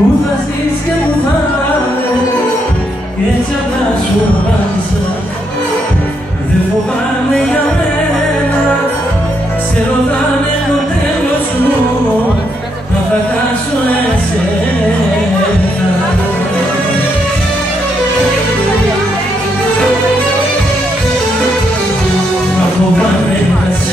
O Francisco é um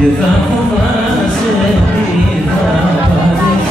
και θα φοβάσαι τι θα πάρεις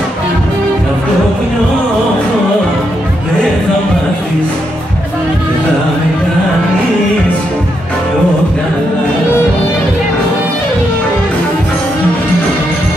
κι αυτό που νιώθω δεν θα μάθεις και θα με κάνεις πιο καλά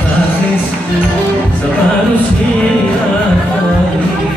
Θα σαν παρουσία θα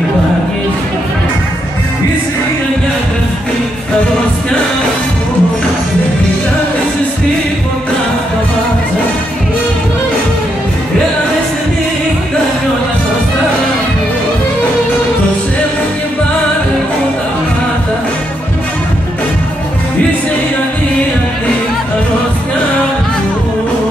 υπάρχεις Είσαι η γρανιά θα δώσεις